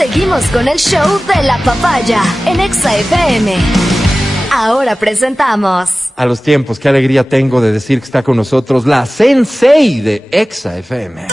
Seguimos con el show de la papaya en Exa FM. Ahora presentamos. A los tiempos, qué alegría tengo de decir que está con nosotros la Sensei de Exa FM.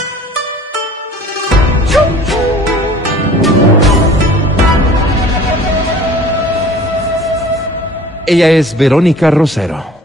Ella es Verónica Rosero.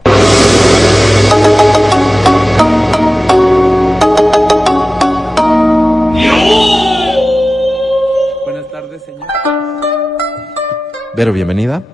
Vero, bienvenida.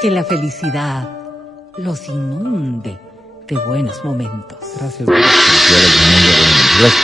Que la felicidad los inunde de buenos momentos. Gracias. Gracias.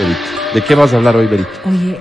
Verito. ¿De qué vas a hablar hoy, Verito? Oye,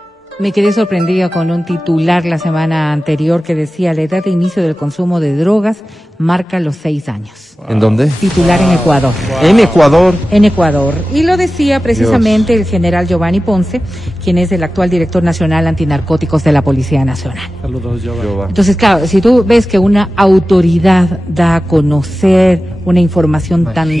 me quedé sorprendida con un titular la semana anterior que decía la edad de inicio del consumo de drogas marca los seis años. ¿En dónde? Titular en Ecuador. En Ecuador. En Ecuador. Y lo decía precisamente el general Giovanni Ponce, quien es el actual director nacional antinarcóticos de la Policía Nacional. Saludos, Giovanni. Entonces, claro, si tú ves que una autoridad da a conocer una información tan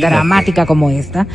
dramática como esta,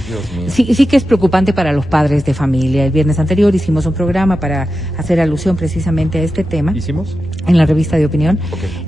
sí, sí que es preocupante para los padres de familia. El viernes anterior hicimos un programa para hacer alusión precisamente a este tema. ¿Hicimos? en la revista de opinión.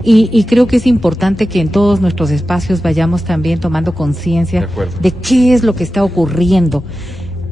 Y, y creo que es importante que en todos nuestros espacios vayamos también tomando conciencia de qué es lo que está ocurriendo.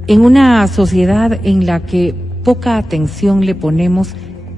En una sociedad en la que poca atención le ponemos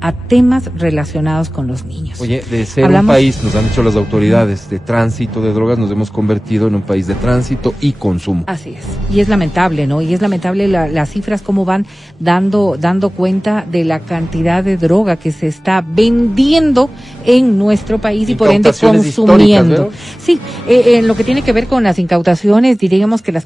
a temas relacionados con los niños. Oye, de ser Hablamos- un país, nos han dicho las autoridades, de tránsito de drogas, nos hemos convertido en un país de tránsito y consumo. Así es. Y es lamentable, ¿no? Y es lamentable la- las cifras cómo van dando, dando cuenta de la cantidad de droga que se está vendiendo en nuestro país y por ende consumiendo. Sí, eh, en lo que tiene que ver con las incautaciones, diríamos que las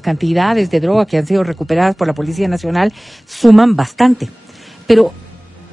cantidades de droga que han sido recuperadas por la Policía Nacional suman bastante. Pero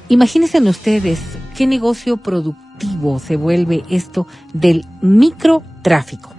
imagínense ustedes qué negocio productivo se vuelve esto del microtráfico.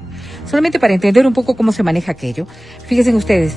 Solamente para entender un poco cómo se maneja aquello, fíjense ustedes,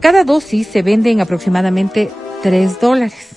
cada dosis se vende en aproximadamente 3 dólares.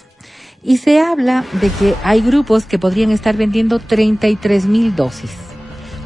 Y se habla de que hay grupos que podrían estar vendiendo 33 mil dosis.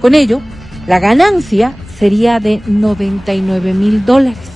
Con ello, la ganancia sería de 99 mil dólares.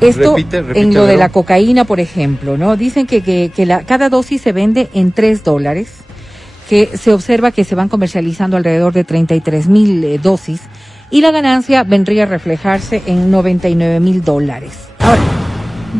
Esto Repite, repite, en lo de la cocaína, por ejemplo, ¿no? Dicen que, que, que la, cada dosis se vende en 3 dólares, que se observa que se van comercializando alrededor de 33 mil eh, dosis y la ganancia vendría a reflejarse en 99 mil dólares. Ahora,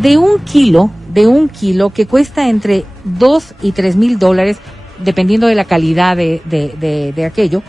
de un kilo, de un kilo que cuesta entre 2 y 3 mil dólares, dependiendo de la calidad de, de, de- de aquello,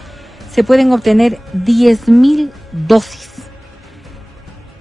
se pueden obtener 10 mil dosis.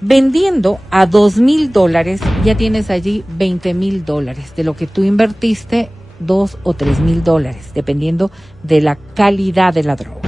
Vendiendo a 2 mil dólares, ya tienes allí 20 mil dólares. De lo que tú invertiste, 2 o 3 mil dólares, dependiendo de la calidad de la droga.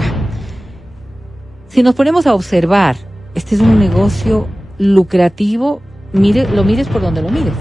Si nos ponemos a observar, este es un negocio lucrativo, mire, lo mires por donde lo mires.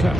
Claro,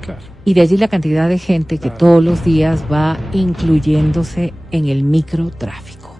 claro. Y de allí la cantidad de gente que todos los días va incluyéndose en el microtráfico.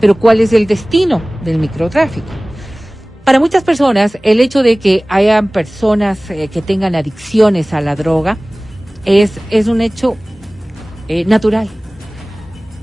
Pero ¿cuál es el destino del microtráfico? Para muchas personas, el hecho de que hayan personas eh, que tengan adicciones a la droga es, es un hecho eh, natural.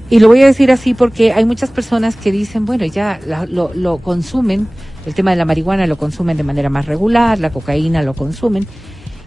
Y lo voy a decir así porque hay muchas personas que dicen, bueno, ya la- lo, lo consumen, el tema de la marihuana lo consumen de manera más regular, la cocaína lo consumen,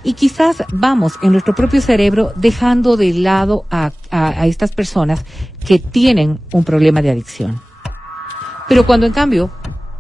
y quizás vamos en nuestro propio cerebro dejando de lado a, a- a estas personas que tienen un problema de adicción. Pero cuando en cambio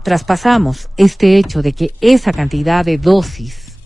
traspasamos este hecho de que esa cantidad de dosis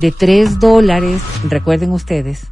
de tres dólares, recuerden ustedes,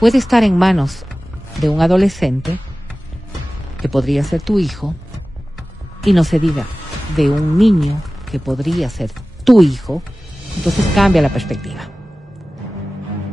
puede estar en manos de un adolescente, que podría ser tu hijo, y no se diga de un niño que podría ser tu hijo, entonces cambia la perspectiva.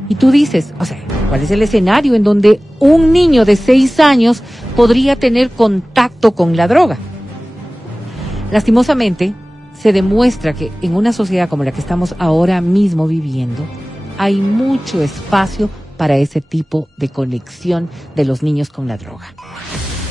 Y tú dices, o sea, ¿cuál es el escenario en donde un niño de seis años podría tener contacto con la droga? Lastimosamente, se demuestra que en una sociedad como la que estamos ahora mismo viviendo, hay mucho espacio para ese tipo de conexión de los niños con la droga.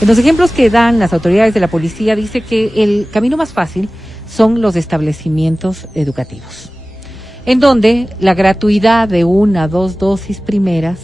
En los ejemplos que dan las autoridades de la policía dice que el camino más fácil son los establecimientos educativos, en donde la gratuidad de una, dos dosis primeras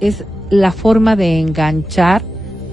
es la forma de enganchar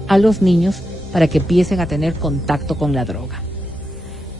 a los niños para que empiecen a tener contacto con la droga.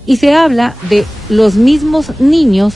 Y se habla de los mismos niños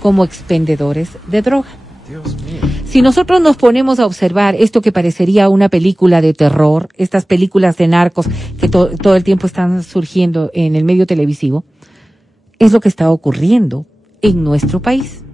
como expendedores de droga. Dios mío. Si nosotros nos ponemos a observar esto que parecería una película de terror, estas películas de narcos que to- todo el tiempo están surgiendo en el medio televisivo, es lo que está ocurriendo en nuestro país.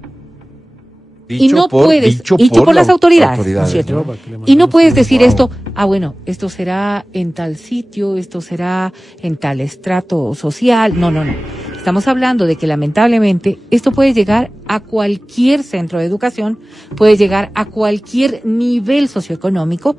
Y no por- puedes, dicho dicho por por la las autoridades, autoridades, ¿no Y no puedes decir Wow. esto, ah, bueno, esto será en tal sitio, esto será en tal estrato social. No, no, no. Estamos hablando de que lamentablemente esto puede llegar a cualquier centro de educación, puede llegar a cualquier nivel socioeconómico,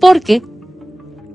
porque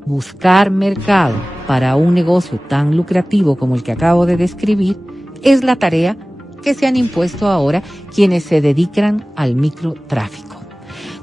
buscar mercado para un negocio tan lucrativo como el que acabo de describir es la tarea que se han impuesto ahora quienes se dedican al microtráfico.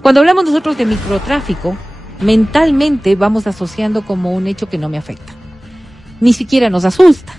Cuando hablamos nosotros de microtráfico, mentalmente vamos asociando como un hecho que no me afecta. Ni siquiera nos asusta.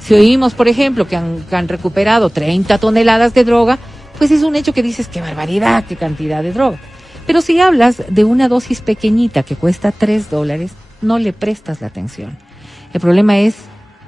Si oímos, por ejemplo, que han, que han recuperado 30 toneladas de droga, pues es un hecho que dices, qué barbaridad, qué cantidad de droga. Pero si hablas de una dosis pequeñita que cuesta 3 dólares, no le prestas la atención. El problema es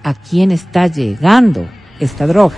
a quién está llegando esta droga.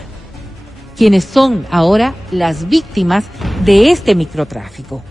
Quienes son ahora las víctimas de este microtráfico.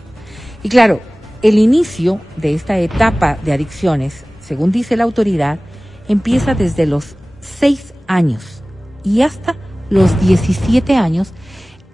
Y claro, el inicio de esta etapa de adicciones, según dice la autoridad, empieza desde los 6 años y hasta los 17 años,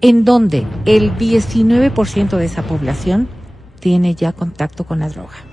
en donde el 19% de esa población tiene ya contacto con la droga.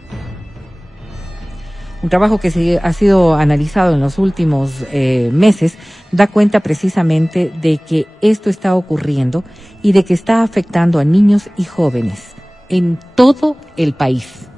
Un trabajo que se ha sido analizado en los últimos eh, meses da cuenta precisamente de que esto está ocurriendo y de que está afectando a niños y jóvenes en todo el país.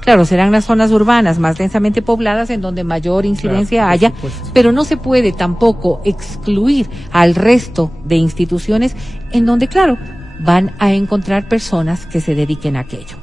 Claro, serán las zonas urbanas más densamente pobladas en donde mayor incidencia Claro, haya, pero no se puede tampoco excluir al resto de instituciones en donde, claro, van a encontrar personas que se dediquen a aquello.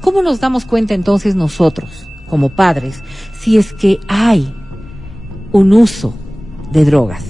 ¿Cómo nos damos cuenta entonces nosotros, como padres, si es que hay un uso de drogas?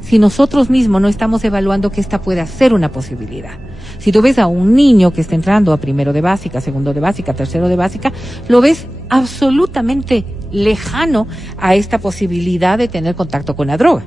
Si nosotros mismos no estamos evaluando que esta pueda ser una posibilidad. Si tú ves a un niño que está entrando a primero de básica, segundo de básica, tercero de básica, lo ves absolutamente lejano a esta posibilidad de tener contacto con la droga.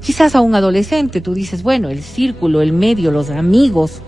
Quizás a un adolescente tú dices, bueno, el círculo, el medio, los amigos,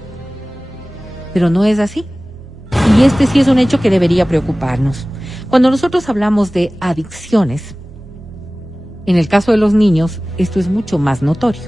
pero no es así. Y este sí es un hecho que debería preocuparnos. Cuando nosotros hablamos de adicciones, en el caso de los niños, esto es mucho más notorio.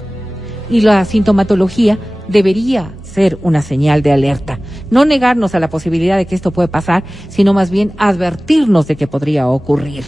Y la sintomatología debería ser una señal de alerta. No negarnos a la posibilidad de que esto puede pasar, sino más bien advertirnos de que podría ocurrir.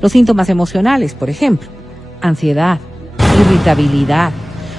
Los síntomas emocionales, por ejemplo, ansiedad, irritabilidad,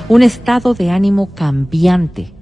un estado de ánimo cambiante,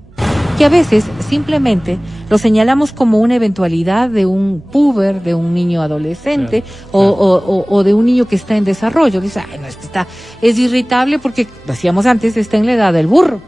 que a veces simplemente lo señalamos como una eventualidad de un puber, de un niño adolescente Claro, o, o- o- o de un niño que está en desarrollo. Dice, ay, no, es que está, es irritable porque, lo hacíamos antes, está en la edad del burro.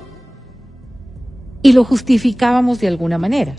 Y lo justificábamos de alguna manera.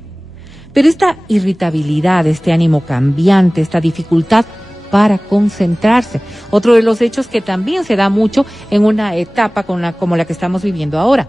Pero esta irritabilidad, este ánimo cambiante, esta dificultad para concentrarse, otro de los hechos que también se da mucho en una etapa con la- como la que estamos viviendo ahora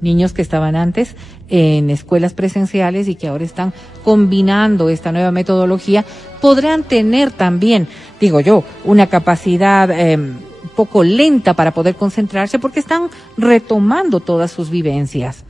niños que estaban antes en escuelas presenciales y que ahora están combinando esta nueva metodología, podrán tener también, digo yo, una capacidad eh, poco lenta para poder concentrarse porque están retomando todas sus vivencias.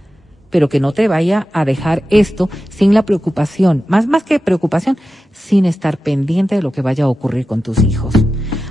Pero que no te vaya a dejar esto sin la preocupación, más, más que preocupación, sin estar pendiente de lo que vaya a ocurrir con tus hijos.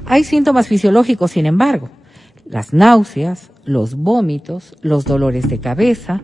Hay síntomas fisiológicos, sin embargo las náuseas, los vómitos, los dolores de cabeza,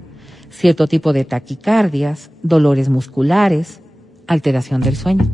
cierto tipo de taquicardias, dolores musculares, alteración del sueño.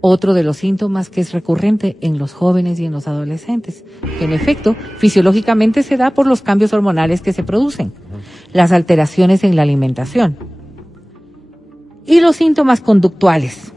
Otro de los síntomas que es recurrente en los jóvenes y en los adolescentes, que en efecto fisiológicamente se da por los cambios hormonales que se producen, las alteraciones en la alimentación. Y los síntomas conductuales,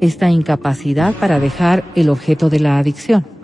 esta incapacidad para dejar el objeto de la adicción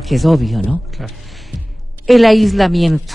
que es obvio, ¿no? Claro. El aislamiento.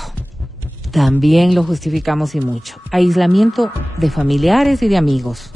También lo justificamos y mucho. Aislamiento de familiares y de amigos.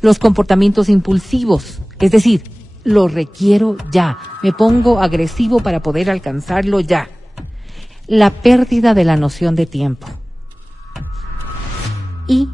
Los comportamientos impulsivos. Es decir, lo requiero ya. Me pongo agresivo para poder alcanzarlo ya. La pérdida de la noción de tiempo. Y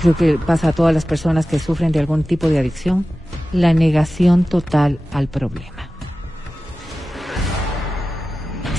creo que pasa a todas las personas que sufren de algún tipo de adicción, la negación total al problema.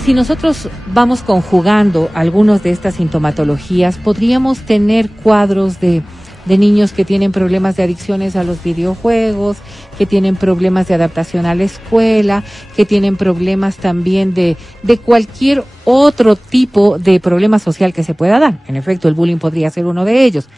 Si nosotros vamos conjugando algunos de estas sintomatologías, podríamos tener cuadros de, de niños que tienen problemas de adicciones a los videojuegos, que tienen problemas de adaptación a la escuela, que tienen problemas también de, de cualquier otro tipo de problema social que se pueda dar. En efecto, el bullying podría ser uno de ellos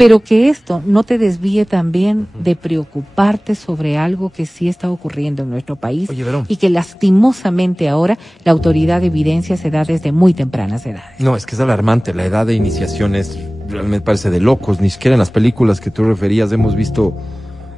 pero que esto no te desvíe también de preocuparte sobre algo que sí está ocurriendo en nuestro país Oye, y que lastimosamente ahora la autoridad de evidencia se da desde muy tempranas edades. No, es que es alarmante. La edad de iniciación es realmente parece de locos. Ni siquiera en las películas que tú referías hemos visto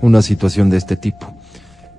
una situación de este tipo.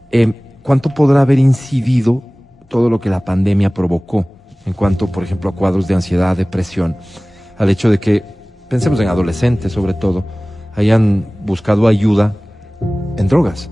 Eh, ¿Cuánto podrá haber incidido todo lo que la pandemia provocó en cuanto, por ejemplo, a cuadros de ansiedad, depresión, al hecho de que, pensemos en adolescentes sobre todo, hayan buscado ayuda en drogas?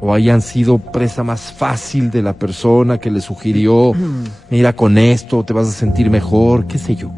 o hayan sido presa más fácil de la persona que le sugirió, mira con esto, te vas a sentir mejor, qué sé yo.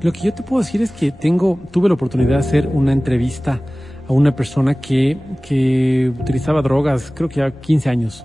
Lo que yo te puedo decir es que tengo, tuve la oportunidad de hacer una entrevista a una persona que, que utilizaba drogas, creo que ya 15 años.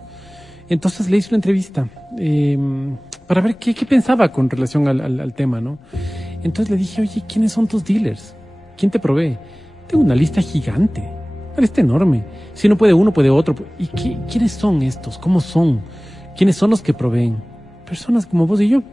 Entonces le hice una entrevista eh, para ver qué, qué pensaba con relación al, al- al tema, ¿no? Entonces le dije, oye, ¿quiénes son tus dealers? ¿Quién te provee? Tengo una lista gigante, una lista enorme. Si no puede uno, puede otro. ¿Y qué- quiénes son estos? ¿Cómo son? ¿Quiénes son los que proveen? Personas como vos y yo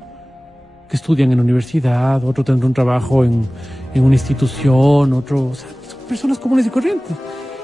que estudian en la universidad, otro tendrá un trabajo en, en una institución, otro, o sea, son personas comunes y corrientes.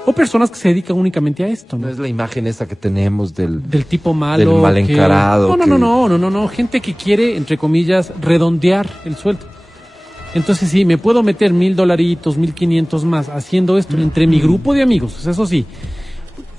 O personas que se dedican únicamente a esto, ¿no? No es la imagen esa que tenemos del... Del tipo malo. Del mal que- encarado No, no, que- no, no, no, no, no. Gente que quiere, entre comillas, redondear el sueldo. Entonces sí, me puedo meter mil dolaritos, mil quinientos más haciendo esto entre mi grupo de amigos, o sea, eso sí.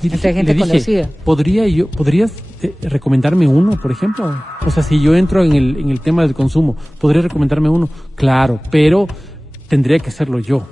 Y Entre dije- gente dije, conocida. ¿podría yo, ¿Podrías eh, recomendarme uno, por ejemplo? O sea, si yo entro en el, en el tema del consumo, ¿podría recomendarme uno? Claro, pero tendría que hacerlo yo.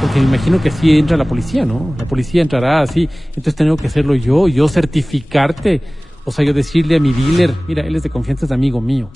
Porque me imagino que así entra la policía, ¿no? La policía entrará así. Entonces tengo que hacerlo yo, yo certificarte. O sea, yo decirle a mi dealer, mira, él es de confianza, es de amigo mío.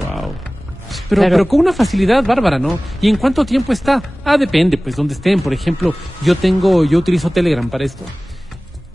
Wow. Pero, Claro. pero con una facilidad bárbara, ¿no? ¿Y en cuánto tiempo está? Ah, depende, pues, donde estén. Por ejemplo, yo tengo, yo utilizo Telegram para esto.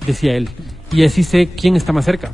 Decía él. Y así sé quién está más cerca.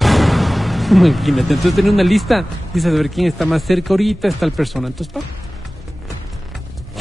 Imagínate, entonces tener una lista, dices a ver quién está más cerca ahorita, está el persona. Entonces, pa.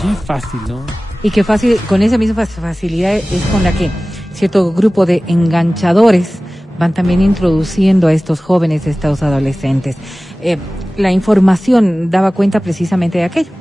Qué fácil, ¿no? Y que fácil, con esa misma fac- facilidad es con la que cierto grupo de enganchadores van también introduciendo a estos jóvenes, a estos adolescentes. Eh, la información daba cuenta precisamente de aquello,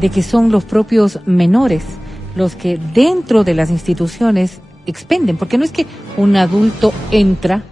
de que son los propios menores los que dentro de las instituciones expenden, porque no es que un adulto entra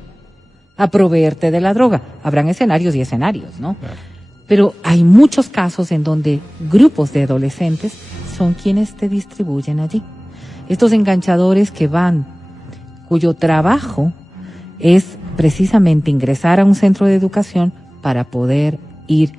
a proveerte de la droga, habrán escenarios y escenarios, ¿no? Pero hay muchos casos en donde grupos de adolescentes son quienes te distribuyen allí. Estos enganchadores que van, cuyo trabajo es precisamente ingresar a un centro de educación para poder ir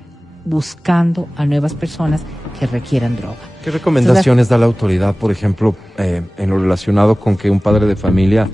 buscando a nuevas personas que requieran droga. ¿Qué recomendaciones da la autoridad, por ejemplo, eh, en lo relacionado con que un padre de familia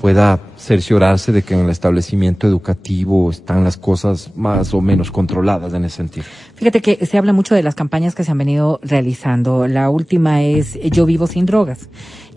pueda cerciorarse de que en el establecimiento educativo están las cosas más o menos controladas en ese sentido? Fíjate que se habla mucho de las campañas que se han venido realizando. La última es Yo vivo sin drogas.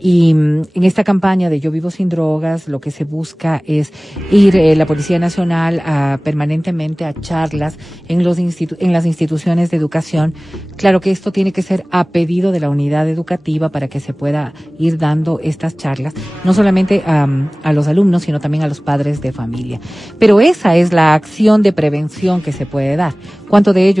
Y mm, en esta campaña de Yo vivo sin drogas, lo que se busca es ir eh, la Policía Nacional a, permanentemente a charlas en, los institu- en las instituciones de educación. Claro que esto tiene que ser a pedido de la unidad educativa para que se pueda ir dando estas charlas, no solamente a, a los alumnos, sino también a los padres de familia. Pero esa es la acción de prevención que se puede dar. ¿Cuánto de ello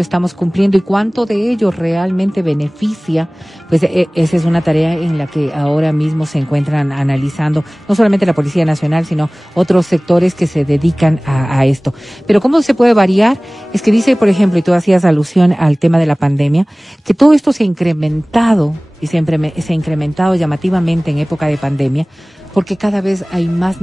estamos cumpliendo y cuánto de ello realmente beneficia? Pues eh, esa es una tarea en la que ahora mismo se encuentran analizando no solamente la Policía Nacional, sino otros sectores que se dedican a, a esto. Pero ¿cómo se puede variar? Es que dice, por ejemplo, y tú hacías alusión al tema de la pandemia, que todo esto se ha incrementado y se, se ha incrementado llamativamente en época de pandemia, porque cada vez hay más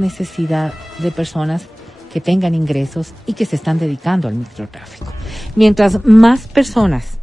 necesidad de personas que tengan ingresos y que se están dedicando al microtráfico. Mientras más personas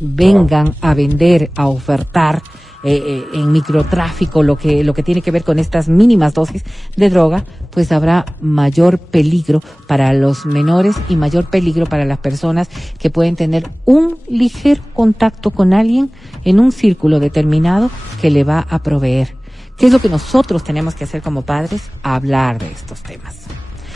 vengan a vender, a ofertar eh, eh, en microtráfico lo que lo que tiene que ver con estas mínimas dosis de droga, pues habrá mayor peligro para los menores y mayor peligro para las personas que pueden tener un ligero contacto con alguien en un círculo determinado que le va a proveer. ¿Qué es lo que nosotros tenemos que hacer como padres? Hablar de estos temas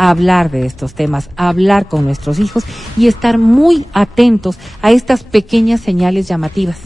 hablar de estos temas, hablar con nuestros hijos y estar muy atentos a estas pequeñas señales llamativas.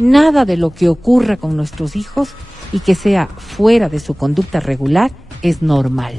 Nada de lo que ocurra con nuestros hijos y que sea fuera de su conducta regular es normal.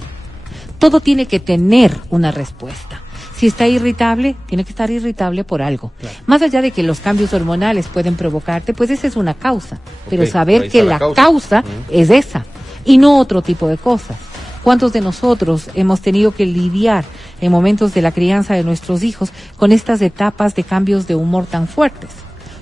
Todo tiene que tener una respuesta. Si está irritable, tiene que estar irritable por algo. Más allá de que los cambios hormonales pueden provocarte, pues esa es una causa. Pero saber que la, causa, es esa y no otro tipo de cosas. ¿Cuántos de nosotros hemos tenido que lidiar en momentos de la crianza de nuestros hijos con estas etapas de cambios de humor tan fuertes?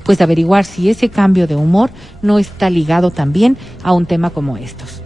Pues averiguar si ese cambio de humor no está ligado también a un tema como estos.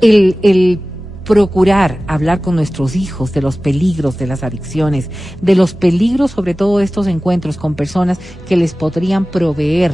El, el procurar hablar con nuestros hijos de los peligros de las adicciones, de los peligros sobre todo estos encuentros con personas que les podrían proveer.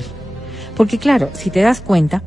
Porque claro, si te das cuenta,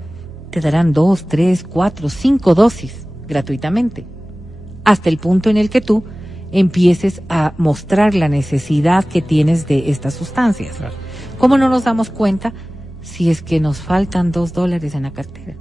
te darán dos, tres, cuatro, cinco dosis gratuitamente, hasta el punto en el que tú empieces a mostrar la necesidad que tienes de estas sustancias. ¿Cómo no nos damos cuenta si es que nos faltan dos dólares en la cartera?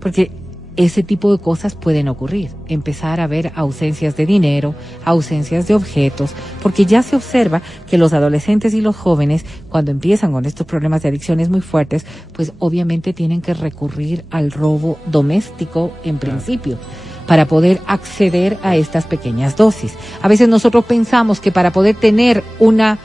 Porque ese tipo de cosas pueden ocurrir. Empezar a ver ausencias de dinero, ausencias de objetos, porque ya se observa que los adolescentes y los jóvenes, cuando empiezan con estos problemas de adicciones muy fuertes, pues obviamente tienen que recurrir al robo doméstico en principio para poder acceder a estas pequeñas dosis. A veces nosotros pensamos que para poder tener una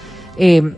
eh,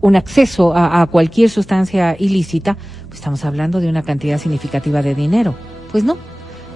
un acceso a, cualquier sustancia ilícita, pues estamos hablando de una cantidad significativa de dinero. Pues no.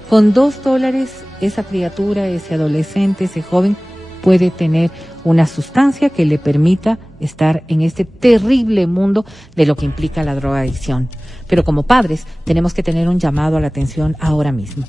Con dos dólares, esa criatura, ese adolescente, ese joven puede tener una sustancia que le permita estar en este terrible mundo de lo que implica la drogadicción. Pero como padres tenemos que tener un llamado a la atención ahora mismo.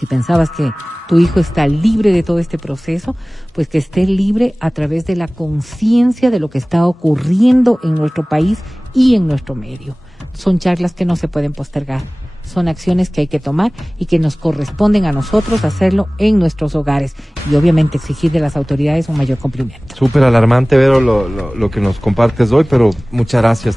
Si pensabas que tu hijo está libre de todo este proceso, pues que esté libre a través de la conciencia de lo que está ocurriendo en nuestro país y en nuestro medio. Son charlas que no se pueden postergar son acciones que hay que tomar y que nos corresponden a nosotros hacerlo en nuestros hogares y obviamente exigir de las autoridades un mayor cumplimiento. Súper alarmante, Vero, lo, lo, que nos compartes hoy, pero muchas gracias,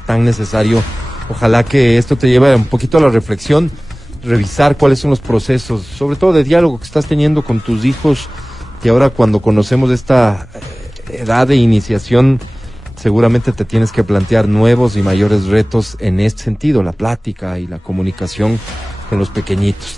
tan necesario. Ojalá que esto te lleve un poquito a la reflexión, revisar cuáles son los procesos, sobre todo de diálogo que estás teniendo con tus hijos, que ahora cuando conocemos esta eh, edad de iniciación, seguramente te tienes que plantear nuevos y mayores retos en este sentido, la plática y la comunicación con los pequeñitos.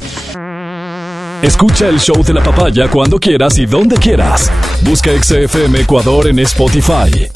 Escucha el show de la papaya cuando quieras y donde quieras. Busca XFM Ecuador en Spotify.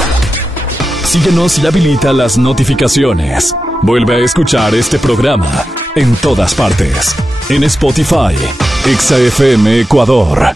Síguenos y habilita las notificaciones. Vuelve a escuchar este programa en todas partes. En Spotify, XFM Ecuador.